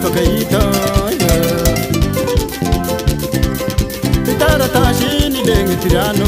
tokeita itaratasini lenge tirano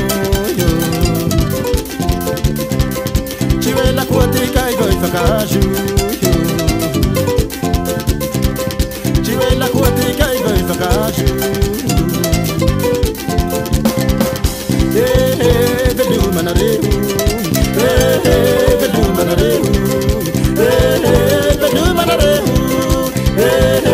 chivela kuatika igoifakaju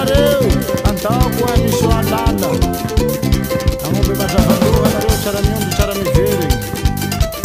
antao ko a misoadada mareo aramido aramezre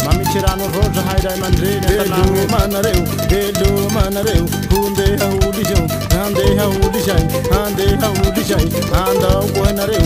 mamiterano raorahairay mandreymanareo edomanareo omdehaodia ande haodizay ande haodizai andao koanareo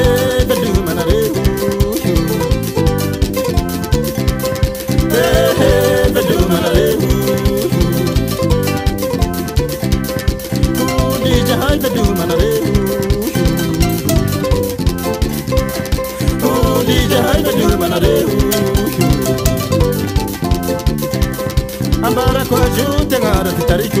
na titariku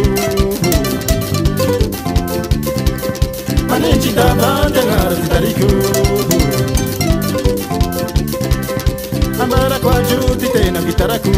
Manechi dava tengara titariku Amara kwa juti tena bitaraku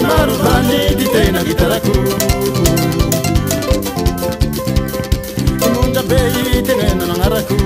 Imaru vani di tena bitaraku Imunda beyi tena nangaraku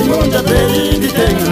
Imunda beyi di tena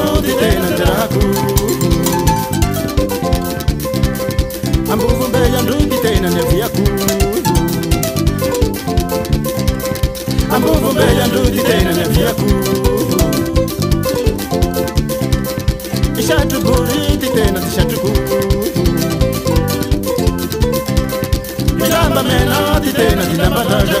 בmena titena di dabaja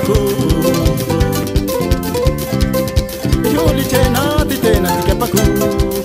colicena titena di capaku